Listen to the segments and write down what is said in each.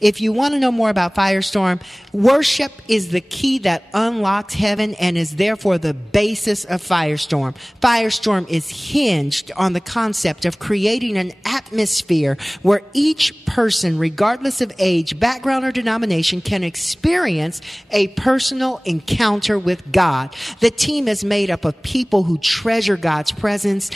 If you want to know more about Firestorm, worship is the key that unlocks heaven and is therefore the basis of Firestorm. Firestorm is hinged on the concept of creating an atmosphere where each person, regardless of age, background, or denomination, can experience a personal encounter with God. The team is made up of people who treasure God's presence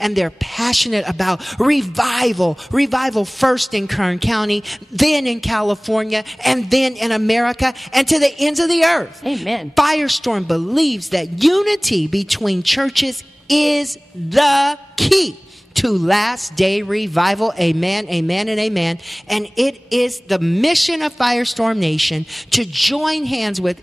and they're passionate about revival. Revival first in Kern County, then in California, and then in America, and to the ends of the earth. Amen. Firestorm believes that unity between churches is the key to last day revival. Amen, amen, and amen. And it is the mission of Firestorm Nation to join hands with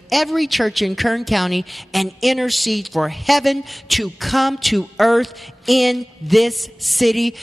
every church in Kern County and intercede for heaven to come to earth in this city.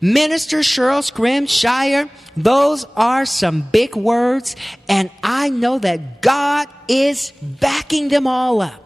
Minister Cheryl Scrimshire, those are some big words, and I know that God is backing them all up.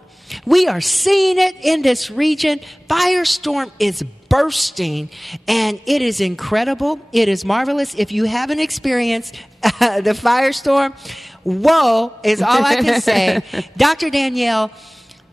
We are seeing it in this region. Firestorm is bursting and it is incredible. It is marvelous. If you haven't experienced uh, the firestorm, whoa is all I can say. Dr. Danielle,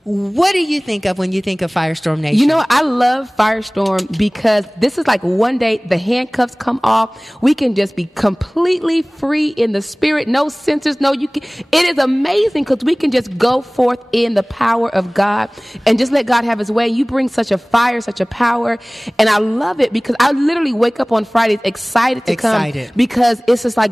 what do you think of when you think of Firestorm Nation? You know, I love Firestorm because this is like one day the handcuffs come off. We can just be completely free in the spirit, no censors, no you can. It is amazing because we can just go forth in the power of God and just let God have His way. You bring such a fire, such a power, and I love it because I literally wake up on Fridays excited to Excited. come because it's just like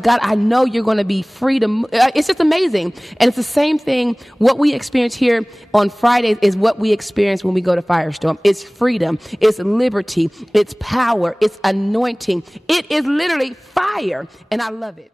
God. I know you're going to be free to. uh, It's just amazing, and it's the same thing. What we experience here on Fridays is what we experience when we go to Firestorm. It's freedom, it's liberty, it's power, it's anointing. It is literally fire, and I love it.